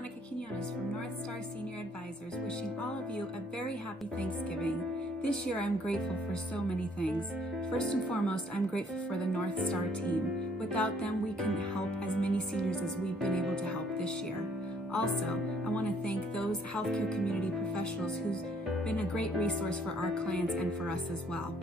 Veronica Quinones from North Star Senior Advisors wishing all of you a very happy Thanksgiving. This year I'm grateful for so many things. First and foremost, I'm grateful for the North Star team. Without them, we couldn't help as many seniors as we've been able to help this year. Also, I want to thank those healthcare community professionals who's been a great resource for our clients and for us as well.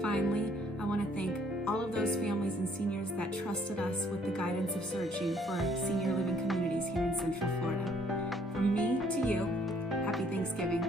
Finally, I want to thank all of those families and seniors that trusted us with the guidance of searching for senior living communities here in Central Florida. From me to you, happy Thanksgiving.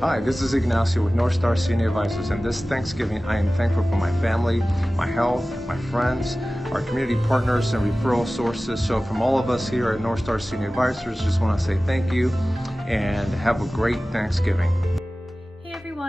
Hi, this is Ignacio with North Star Senior Advisors, and this Thanksgiving I am thankful for my family, my health, my friends, our community partners, and referral sources. So, from all of us here at North Star Senior Advisors, just want to say thank you and have a great Thanksgiving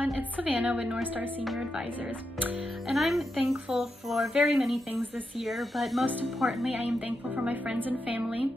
everyone, it's Savannah with North Star Senior Advisors and I'm thankful for very many things this year but most importantly I am thankful for my friends and family.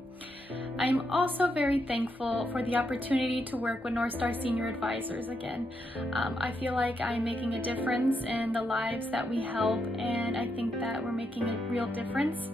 I'm also very thankful for the opportunity to work with North Star Senior Advisors again. Um, I feel like I'm making a difference in the lives that we help and I think that we're making a real difference.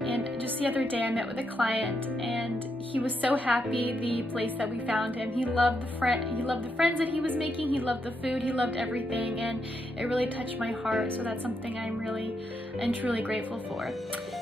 And just the other day I met with a client and he was so happy the place that we found him. He loved the friend he loved the friends that he was making, he loved the food, he loved everything and it really touched my heart. So that's something I'm really and truly grateful for.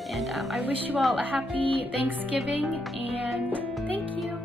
And um, I wish you all a happy Thanksgiving and thank you.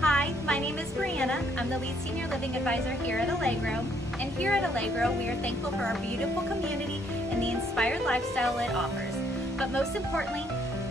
Hi, my name is Brianna. I'm the lead senior living advisor here at Allegro. And here at Allegro, we are thankful for our beautiful community and the inspired lifestyle it offers. But most importantly,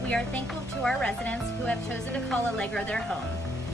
we are thankful to our residents who have chosen to call Allegro their home.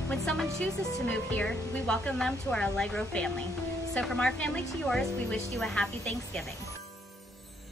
When someone chooses to move here, we welcome them to our Allegro family. So from our family to yours, we wish you a happy Thanksgiving.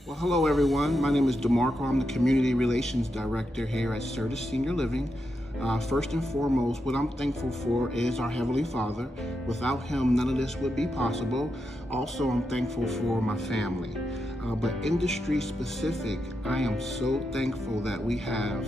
Well, hello everyone. My name is DeMarco. I'm the Community Relations Director here at Serta Senior Living. Uh, first and foremost, what I'm thankful for is our Heavenly Father. Without Him, none of this would be possible. Also, I'm thankful for my family. Uh, but industry specific, I am so thankful that we have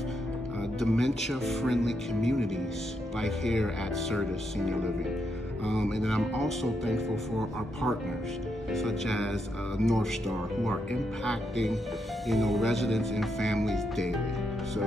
uh, dementia friendly communities like here at Serta Senior Living. Um, and then I'm also thankful for our partners, such as uh, North Star, who are impacting, you know, residents and families daily. So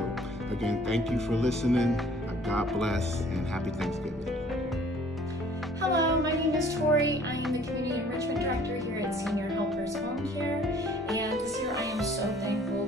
again, thank you for listening. Uh, God bless and happy Thanksgiving. Hello, my name is Tori. I am the Community Enrichment Director here at Senior Helpers Home Care. And this year I am so thankful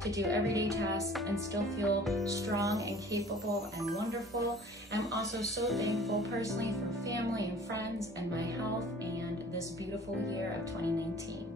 to do everyday tasks and still feel strong and capable and wonderful. I'm also so thankful personally for family and friends and my health and this beautiful year of 2019.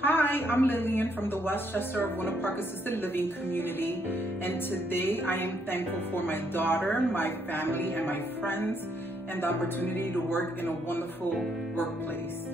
Hi, I'm Lillian from the Westchester of Winter Park Assisted Living community. And today I am thankful for my daughter, my family, and my friends, and the opportunity to work in a wonderful workplace.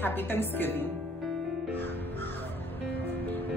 Happy Thanksgiving.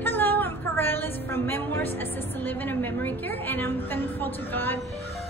Hello, I'm Corrales from Memoirs Assisted Living and Memory Care, and I'm thankful to God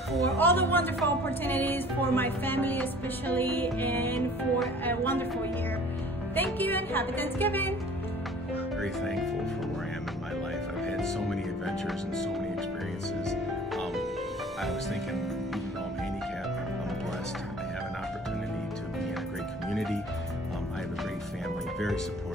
for all the wonderful opportunities for my family especially and for a wonderful year. Thank you and happy Thanksgiving. Very thankful for where I am in my life. I've had so many adventures and so many experiences. Um, I was thinking, even though I'm handicapped, I'm blessed. I have an opportunity to be in a great community. Um, I have a great family, very supportive,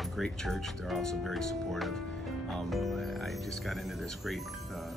a great church. They're also very supportive. Um, I, I, just got into this great uh,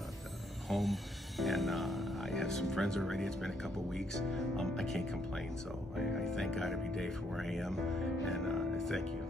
home and uh, I have some friends already. It's been a couple weeks. Um, I can't complain, so I, I, thank God every day for where I am, and uh, thank you.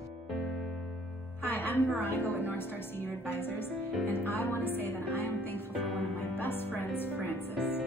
Hi, I'm Veronica with North Star Senior Advisors, and I want to say that I am thankful for one of my best friends, Francis.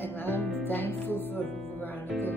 And I'm thankful for Veronica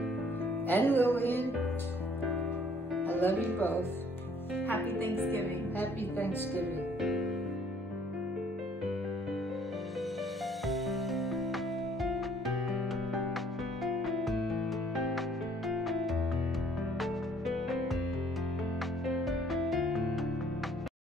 and Lillian. I love you both. Happy Thanksgiving. Happy Thanksgiving.